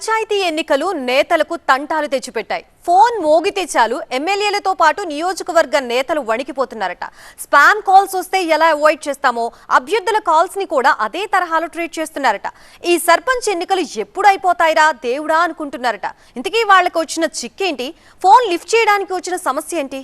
పంచాయతీ ఎన్నికలు నేతలకు తంటాలు తెచ్చిపెట్టాయి. ఫోన్ మోగితే చాలు ఎమ్మెల్యేలతో పాటు నియోజకవర్గ నేతలు వణికిపోతున్నారట. స్పామ్ కాల్స్ వస్తే ఎలా అవాయిడ్ చేస్తామో అభ్యర్థుల కాల్స్ని కూడా అదే తరహాలో ట్రీట్ చేస్తున్నారట. ఈ సర్పంచ్ ఎన్నికలు ఎప్పుడు అయిపోతాయిరా దేవుడా అనుకుంటున్నారట. ఇంతకీ వాళ్ళకి వచ్చిన చిక్కేంటి? ఫోన్ లిఫ్ట్ చేయడానికి వచ్చిన సమస్య ఏంటి?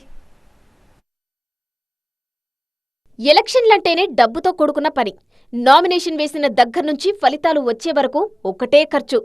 ఎలక్షన్లంటేనే డబ్బుతో కూడుకున్న పని. నామినేషన్ వేసిన దగ్గర నుంచి ఫలితాలు వచ్చే వరకు ఒకటే ఖర్చు.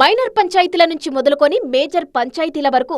మైనర్ పంచాయతీల నుంచి మొదలుకొని మేజర్ పంచాయతీల వరకు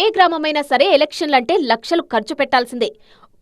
ఏ గ్రామమైనా సరే ఎలక్షన్లంటే లక్షలు ఖర్చు పెట్టాల్సిందే.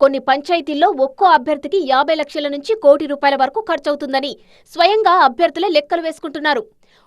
కొన్ని పంచాయతీల్లో ఒక్కో అభ్యర్థికి యాభై లక్షల నుంచి కోటి రూపాయల వరకు ఖర్చవుతుందని స్వయంగా అభ్యర్థులే లెక్కలు వేసుకుంటున్నారు.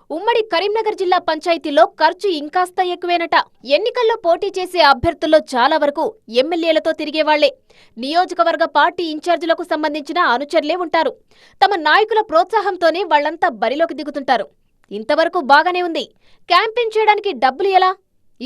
ఉమ్మడి కరీంనగర్ జిల్లా పంచాయతీలో ఖర్చు ఇంకాస్త ఎక్కువేనట. ఎన్నికల్లో పోటీ చేసే అభ్యర్థుల్లో చాలా వరకు ఎమ్మెల్యేలతో తిరిగేవాళ్ళే. నియోజకవర్గ పార్టీ ఇన్ఛార్జీలకు సంబంధించిన అనుచరులే ఉంటారు. తమ నాయకుల ప్రోత్సాహంతోనే వాళ్ళంతా బరిలోకి దిగుతుంటారు. ఇంతవరకు బాగానే ఉంది. క్యాంపెయిన్ చేయడానికి డబ్బులు ఎలా?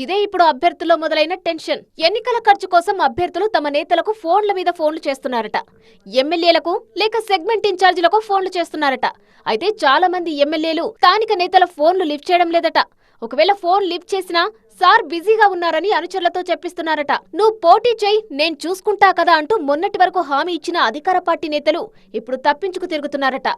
ఇదే ఇప్పుడు అభ్యర్థుల్లో మొదలైన టెన్షన్. ఎన్నికల ఖర్చు కోసం అభ్యర్థులు తమ నేతలకు ఫోన్ల మీద ఫోన్లు చేస్తున్నారట. ఎమ్మెల్యేలకు లేక సెగ్మెంట్ ఇన్ఛార్జీలకు ఫోన్లు చేస్తున్నారట. అయితే చాలా మంది ఎమ్మెల్యేలు స్థానిక నేతల ఫోన్లు లిఫ్ట్ చేయడం లేదట. ఒకవేళ ఫోన్ లిఫ్ట్ చేసినా సార్ బిజీగా ఉన్నారని అనుచరులతో చెప్పిస్తున్నారట. నువ్వు పోటీ చేయి నేను చూసుకుంటా కదా అంటూ మొన్నటి వరకు హామీ ఇచ్చిన అధికార పార్టీ నేతలు ఇప్పుడు తప్పించుకు తిరుగుతున్నారట.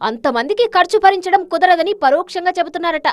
అంతమందికి ఖర్చు భరించడం కుదరదని పరోక్షంగా చెబుతున్నారట.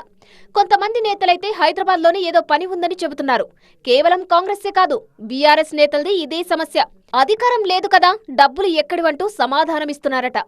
కొంతమంది నేతలైతే హైదరాబాద్లోనే ఏదో పని ఉందని చెబుతున్నారు. కేవలం కాంగ్రెస్సే కాదు బీఆర్ఎస్ నేతలది ఇదే సమస్య. అధికారం లేదు కదా డబ్బులు ఎక్కడివంటూ సమాధానమిస్తున్నారట.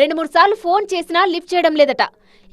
రెండు మూడు సార్లు ఫోన్ చేసినా లిఫ్ట్ చేయడం లేదట.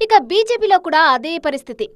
ఇక బీజేపీలో కూడా అదే పరిస్థితి.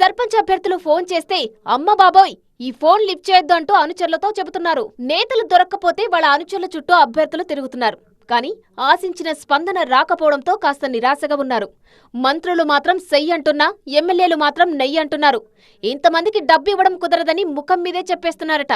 సర్పంచ్ అభ్యర్థులు ఫోన్ చేస్తే అమ్మ బాబోయ్ ఈ ఫోన్ లిఫ్ట్ చేయొద్దు అంటూ అనుచరులతో చెబుతున్నారు. నేతలు దొరక్కపోతే వాళ్ళ అనుచరుల చుట్టూ అభ్యర్థులు తిరుగుతున్నారు. కానీ ఆశించిన స్పందన రాకపోవడంతో కాస్త నిరాశగా ఉన్నారు. మంత్రులు మాత్రం సెయ్యి అంటున్నా ఎమ్మెల్యేలు మాత్రం నెయ్యి అంటున్నారు. ఇంతమందికి డబ్బు ఇవ్వడం కుదరదని ముఖం మీదే చెప్పేస్తున్నారట.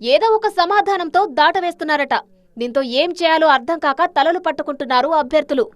ఏదో ఒక సమాధానంతో దాటవేస్తున్నారట. దీంతో ఏం చేయాలో అర్థం కాక తలలు పట్టుకుంటున్నారు అభ్యర్థులు.